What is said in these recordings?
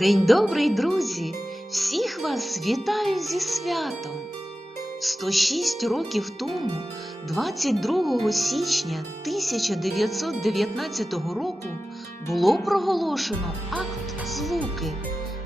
День добрий, друзі! Всіх вас вітаю зі святом! 106 років тому, 22 січня 1919 року, було проголошено акт злуки.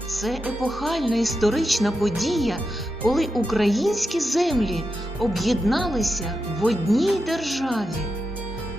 Це епохальна історична подія, коли українські землі об'єдналися в одній державі.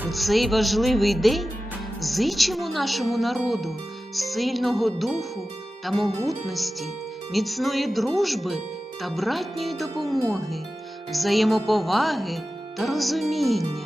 У цей важливий день зичимо нашому народу сильного духу та могутності, міцної дружби та братньої допомоги, взаємоповаги та розуміння.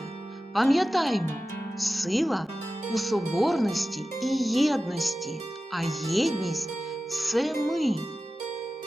Пам'ятаймо, сила у соборності і єдності, а єдність це ми.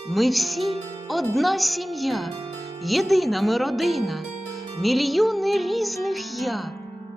Ми всі одна сім'я, єдина ми родина, мільйони різних я,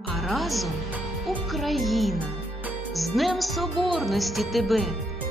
а разом Україна. З Днем Соборності тебе,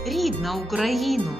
рідна Україно!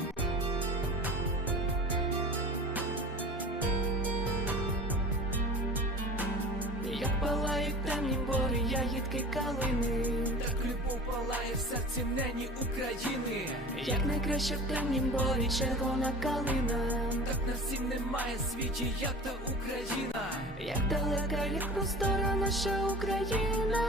Як палають темні бори, ягідки калини, Так любов палає в серці нені України, як найкраще в темнім борі червона калина, так на всім немає світі, як та Україна. як далека, як простора наша Україна,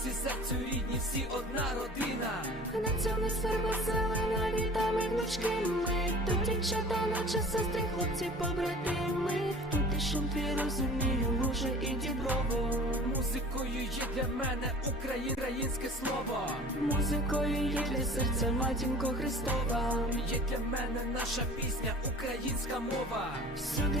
Всі рідні, всі одна родина. на цьому сферба зелена літами гнучки ми Тут дівчата, наче сестри, хлопці, побратими Тут і шум твій розумію, луже і діброво Музикою є для мене Україн, українське слово. Музикою є для серця матінко Христова Є для мене наша пісня, українська мова. Всюди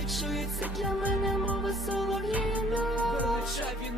чується для мене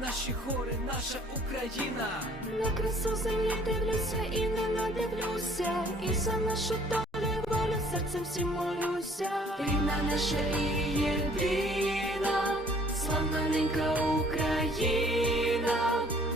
наші хори, наша Україна. На красу землі дивлюся і не надивлюся, і за нашу долю волю серцем всім молюся. Рідна наша і єдина, славна ненька Україна,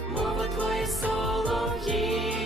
мова твоя солов'їна,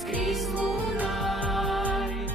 скрізь лунай.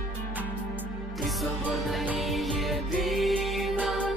Ти соборна і єдина,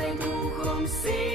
й духом сильна,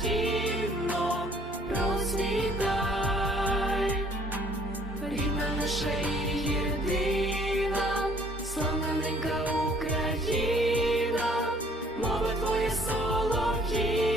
країно, процвітай, рідна наша і єдина, славна ненька Україна, мова твоя солов'їна,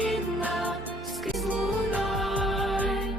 скрізь лунай.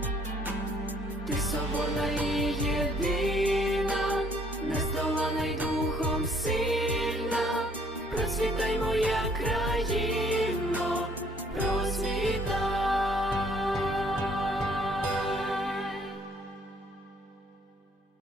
Ти соборна і єдина, нездолана й духом сильна, процвітай моя країна,